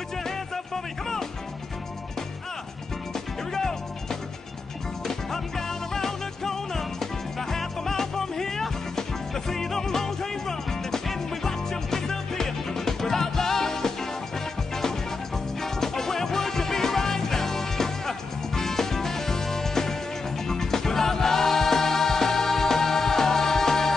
Put your hands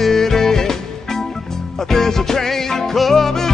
Uh, there's a train coming,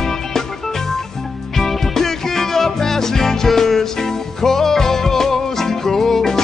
picking up passengers coast to coast.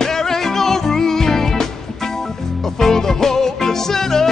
There ain't no room for the hopeless sinner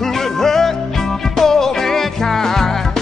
who would hurt all mankind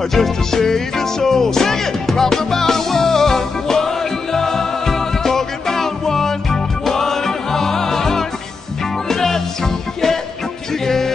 uh, just to save his soul. Sing it, round about one. Together.